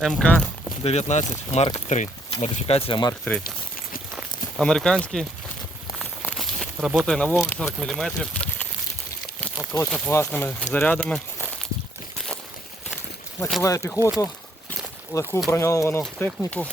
МК-19 Марк 3. Модифікація Марк 3. Американський. Работає на вогонь 40 мм. Осколочно-фугасними зарядами. Накриває піхоту, легку броньовану техніку.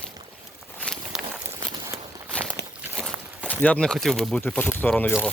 Я б не хотів би бути по ту сторону його.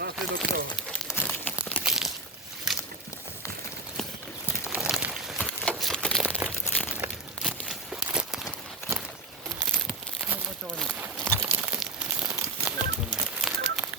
Наслідок цього.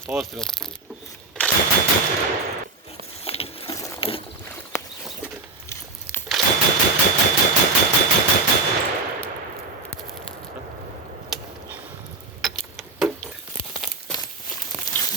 Постріл.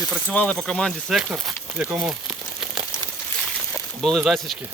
Відпрацювали по команді сектор, в якому були засічки.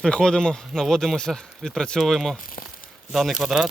Приходимо, наводимося, відпрацьовуємо даний квадрат.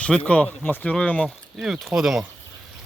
Швидко маскируємо і відходимо,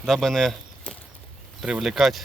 даби не привлекати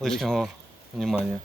лишнього внимання.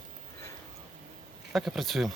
Так і працюємо.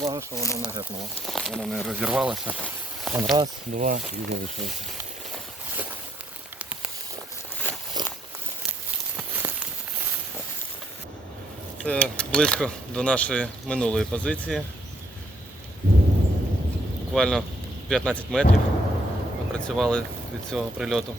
Благо, що воно не гепнуло. Воно не розірвалося. Там раз, два і залишилося. Це близько до нашої минулої позиції. Буквально 15 метрів ми працювали від цього прильоту.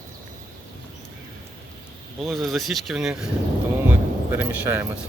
Були засічки в них, тому ми переміщаємось.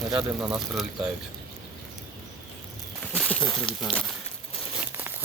Снаряди на нас прилітають. Ось таке прилітає.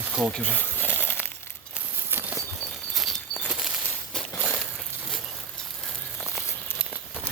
Осколки вже.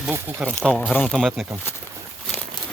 Був кухарем, став гранатометником.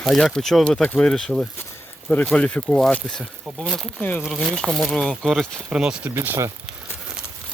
А як ви чого ви так вирішили перекваліфікуватися? Побув на кухні, зрозумів, що можу користь приносити більше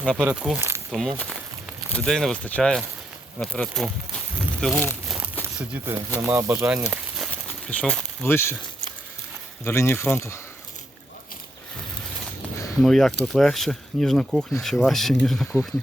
напередку, тому людей не вистачає напередку. В тилу сидіти нема бажання. Пішов ближче до лінії фронту. Ну як тут легше, ніж на кухні, чи важче, ніж на кухні?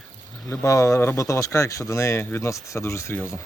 Люба робота важка, якщо до неї відноситися дуже серйозно.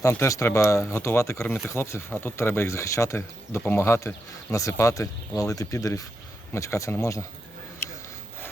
Там теж треба готувати, кормити хлопців, а тут треба їх захищати, допомагати, насипати, валити підерів. Мачкатися не можна.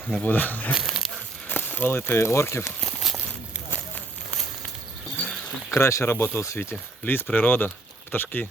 Не буду. Валити орків. Краща робота у світі. Ліс, природа, пташки,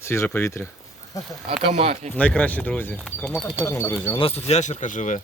свіже повітря. А комахи? Найкращі друзі. Камахи теж нам друзі. У нас тут ящерка живе.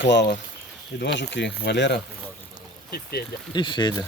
Клава. І два жуки. Валера. І Федя. І Федя.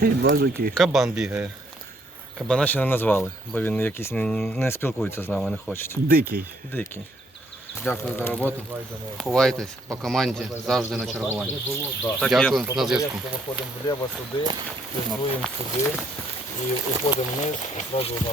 Два жуки. Кабан бігає. Кабана ще не назвали, бо він якийсь не, не спілкується з нами, не хоче. Дикий. Дикий. Дякую за роботу. Ховайтесь по команді завжди на чергуванні. Так Дякую на зв'язку. Виходимо вліво сюди, фільтруємо сюди і уходимо вниз, і одразу на